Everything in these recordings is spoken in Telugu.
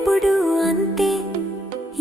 ఎప్పుడు అంతే?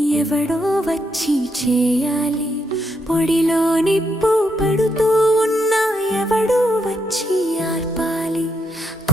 ఎవడో వచ్చి చేయాలి. పొడిలో నిప్పు పడుతూ ఉన్న ఎవడో వచ్చి ఆర్పాలి.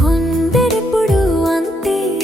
కొందరెప్పుడు అంతే?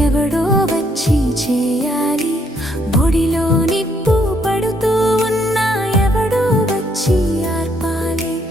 ఎవడో వచ్చి చేయాలి. పొడిలో నిప్పు పడుతూ ఉన్న ఎవడో వచ్చి ఆర్పాలి.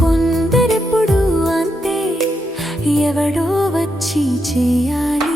కొందరెప్పుడు అంతే? ఎవడో వచ్చి చేయాలి.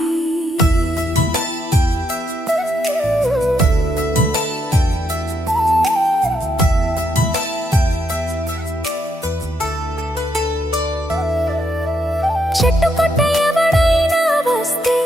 చెట్టు కొట్ట ఎవడైనా వస్తే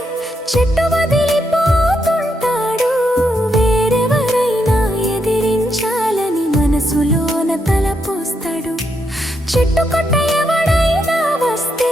చెట్టు వదిలిపోతుంటాడు. వేరెవరైనా ఎదిరించాలని మనసులోన తలపోస్తాడు. చెట్టు కొట్ట ఎవడైనా వస్తే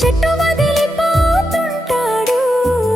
చెట్టు వదిలిపోతుంటాడు.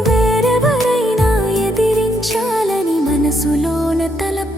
వేరెవరైనా మనసులోన తలపో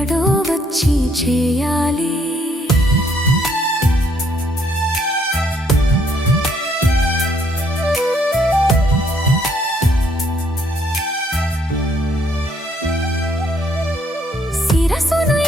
ఎక్కడో వచ్చి చేయాలి. శిరసును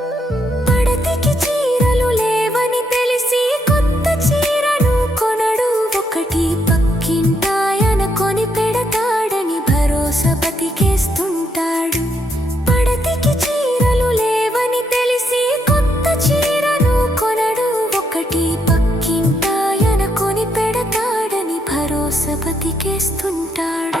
సపతికేస్తుంటాడు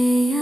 Yeah.